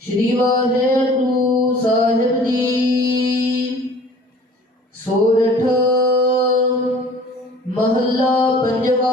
ਸ਼੍ਰੀ ਵਾਹਿਗੁਰੂ ਸਾਹਿਬ ਜੀ। ਸੋਰਠ ਮਹੱਲਾ ਪੰਜਵਾ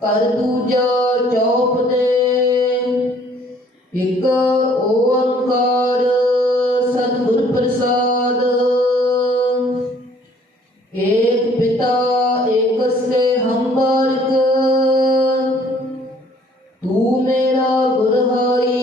ਕਰ ਦੂਜਾ ਚੌਪ ਦੇ ਇੱਕ ਓੰਕਾਰ ਸਤਿਗੁਰ ਪ੍ਰਸਾਦ। ਏਕ ਪਿਤਾ ਤੂੰ ਮੇਰਾ ਗੁਰਹਾਈ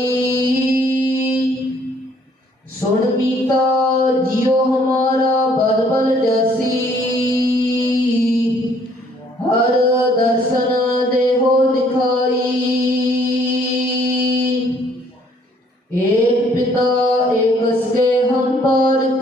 ਸੁਣ ਮੀਤਾ ਜਿਉ ਹਮਾਰਾ ਬਲ ਬਲ ਜਾਸੀ। ਹਰ ਦਰਸ਼ਨ ਦੇਹੋ ਦਿਖਾਈ। ਏਕ ਪਿਤਾ, ਏਕ ਸੇ ਹਮ ਬਾਰਕ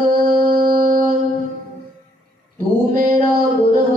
ਤੂੰ ਮੇਰਾ ਗੁਰਹਾਈ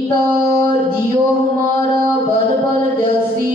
ਸੁਣ ਪੀਤਾ ਜਿਉ ਹਮਾਰਾ ਬਲ ਬਲ ਜਸੀ।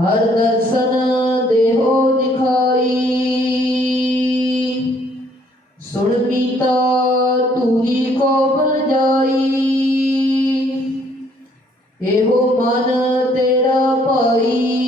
ਹਰ ਦਰਸ਼ਨ ਦੇਹੋ ਦਿਖਾਈ। ਸੁਣ ਪੀਤਾ ਤੂਰੀ ਕੋ ਬਲ ਜਾਈ। ਇਹੋ ਮਨ ਤੇਰਾ ਭਾਈ।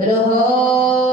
ਰਹਾਉ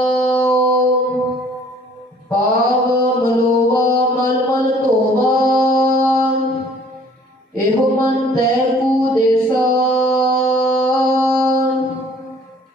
ਇਹੋ ਮਨ ਤੈ ਕੂ ਦੇਸਾ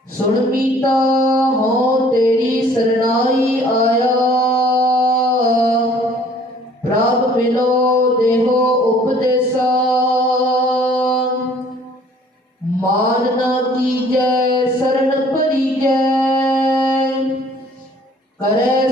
ਸੁਣ ਮੀਤਾ ਹੋ ਤੇਰੀ ਸਰਨਾਈ ਆਇਆ। ਪ੍ਰਭ ਮਿਲੋ ਦੇਹੋ ਉਪਦੇਸਾ। ਮਾਨ ਨਾ ਕੀਜੈ, ਸਰਣ ਪਰੀਜੈ ਕਰੈ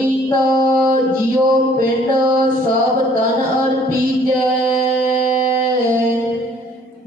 ਸੁਣ ਪੀਤਾ ਜਿਉ ਪਿੰਡ ਸਭ ਤਨ ਅਰਪੀਜੈ।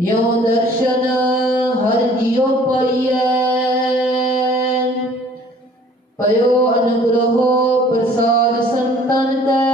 ਯੋ ਦਰਸ਼ਨ ਹਰ ਜਿਉ ਪਾਈਐ। ਪਇਓ ਅਨੁਗ੍ਰਹੋ ਪ੍ਰਸਾਦ ਸੰਤਨ ਕੈ।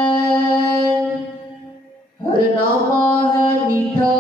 ਹਰ ਨਾਮਾ ਹੈ ਮੀਠਾ।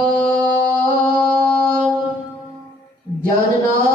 ਜਨ ਨਾਨਕ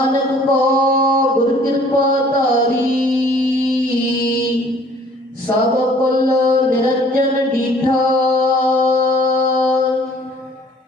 ਸਭ ਕੁਲ ਨਿਰੰਜਨ ਡੀਠਾ।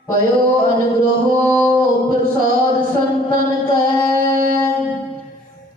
ਪਇਓ ਅਨੁਗ੍ਰਹੋ ਪ੍ਰਸਾਦ ਸੰਤਨ ਕੈ।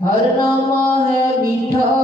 ਹਰ ਨਾਮਾ ਹੈ ਮੀਠਾ।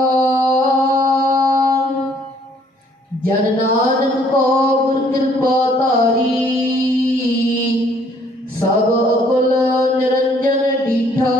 ਜਨ ਨਾਨਕ ਕੋ ਗੁਰ ਕਿਰਪਾ ਧਾਰੀ। ਸਭ ਅਕੁਲ ਨਿਰੰਜਨ ਡੀਠਾ।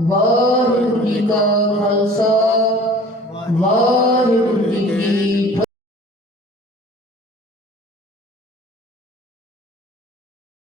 ਵਾਹਿਗੁਰੂ ਜੀ ਕਾ ਖਾਲਸਾ। ਵਾਹਿਗੁਰੂ